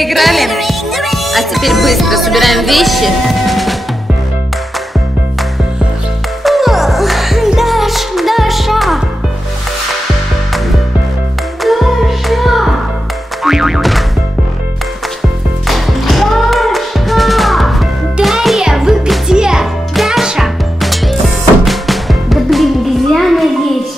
поиграли? А теперь быстро собираем вещи.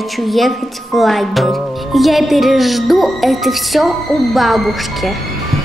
Хочу ехать в лагерь. Я пережду это все у бабушки.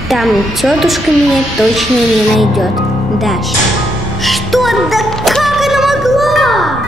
Там тетушка меня точно не найдет. Даша. Что? Да как она могла?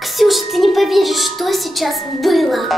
Ксюша, ты не поверишь, что сейчас было.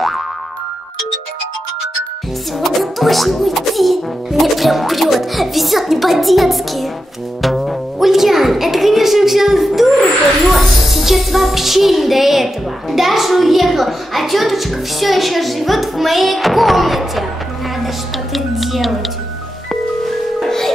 Сегодня точно день. Мне прям прет. Везет не по-детски. Ульян, это, конечно, все здорово, но сейчас вообще не до этого. Даша уехала, а тетушка все еще живет в моей комнате. Надо что-то делать.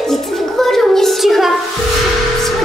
Я тебе говорю, мне тихо.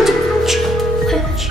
Ключ. Ключ.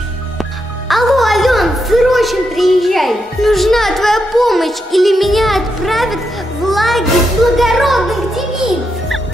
Алло, Ален, срочно приезжай. Нужна твоя помощь или меня отправят в лагерь благородных девиц.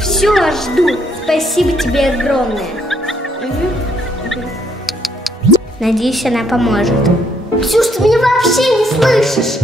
Все, жду. Спасибо тебе огромное. Надеюсь, она поможет. Ксюш, ты меня вообще не слышишь.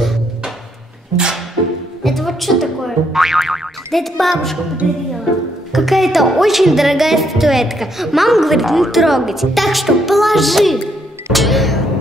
Это вот что такое? Да это бабушка подарила. Какая-то очень дорогая статуэтка. Мама говорит, не трогать. Так что положи.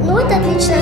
Ну вот отлично.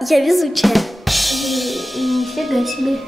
Я везучая. Нифига себе.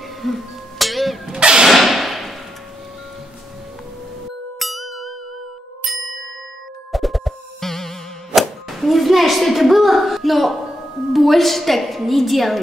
Не знаю, что это было, но больше так не делай.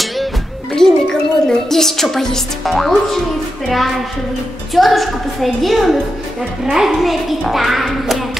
Блин, я голодная. Есть что поесть. Лучше не спрашивай. Тетушка посадила нас на правильное питание.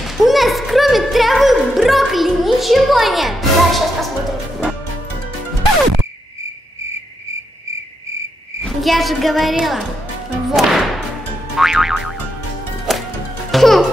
Же говорила. Вот. Хм.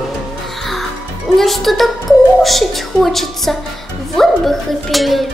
Мне что-то кушать хочется. Вот бы хэппи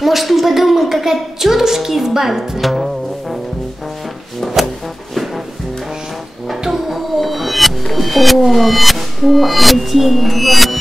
Может, мы подумаем, как от тетушки избавиться? То... О, о, один, два.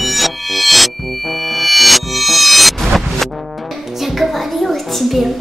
Тебе,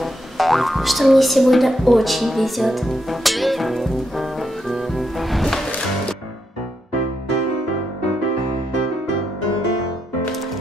что мне сегодня очень везет.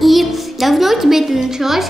И давно у тебя это началось?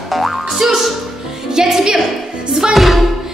Ксюш, я тебе звоню,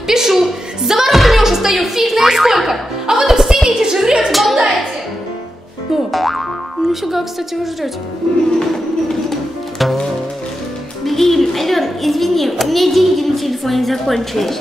пишу, за воротами уже стою, фиг знает сколько. А вы тут сидите, жрете, болтаете. О, нифига, кстати, вы жрете. Ален, извини, у меня деньги на телефоне закончились.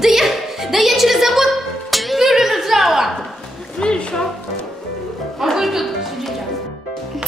Да я, да я через забот перелетала. Ну и что? А вы тут сидите.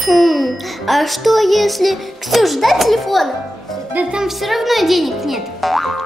Хм, а что если... Ксюш, дай телефон. Да там все равно денег нет.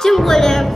Тем более...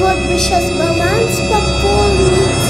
Вот бы сейчас баланс пополнить.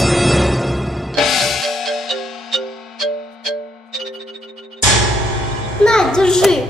На, держи.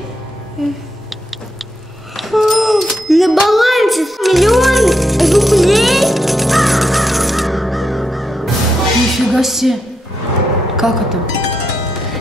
Себе. Как это?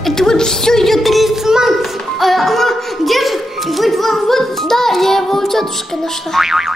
Это вот все идет талисман, а она держит и говорит, вот, вот. Да, я его у тетушки нашла.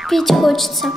Пить хочется.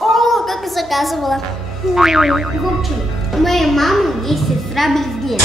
О, как и заказывала. В общем, у моей мамы есть сестра-близнец.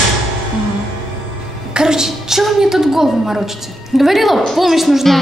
Короче, чего вы мне тут голову морочите? Говорила, помощь нужна.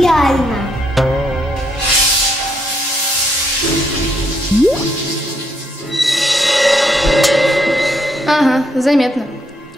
Нереально. Ага, заметно.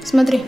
Смотри.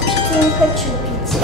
Что не хочу пить.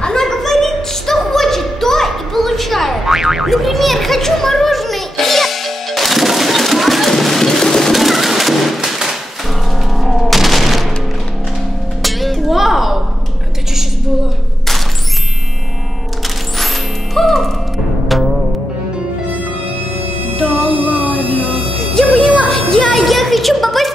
Она говорит, что хочет, то и получает. Например, хочу мороженое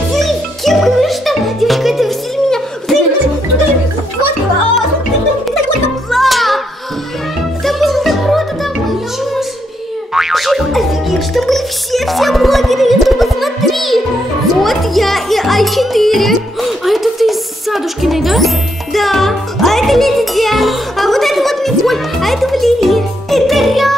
Смотри, кем говоришь там? Девочка, это Василий меня. Вот, а, смотри, а. Там было так круто, там. Ничего себе! Офигеешь, там были все, все блогеры Ютуба, смотри. Вот я и А4.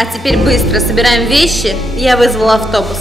А теперь быстро собираем вещи. Я вызвала автобус.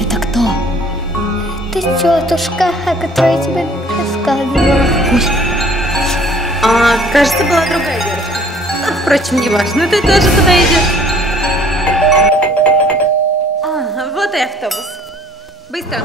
Это кто? Это тетушка, о которой я тебе рассказывала. А, кажется, была другая девушка. А, впрочем, не важно. Ты тоже туда идешь. А, вот и автобус. Быстро.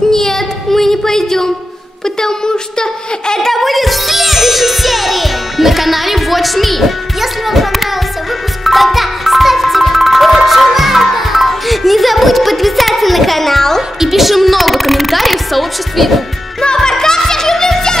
Нет, мы не пойдем, потому что это будет в следующей серии. На канале Watch Me. Если вам понравился выпуск, тогда ставьте лучше лайк. Не забудь подписаться на канал. И пиши много комментариев в сообществе YouTube. Ну а пока всех люблю, всех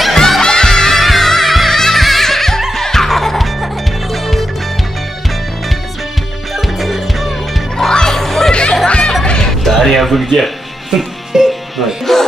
Дарья, вы где? Ой,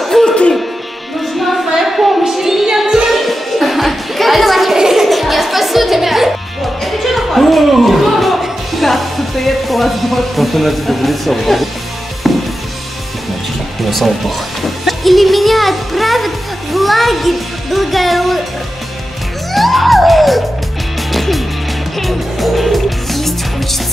Просто на тебе в лицо. Я сам плохо. Или меня отправят в лагерь благо...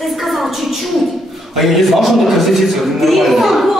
Ты сказал чуть-чуть. А я не знал, что он так красивый, нормально.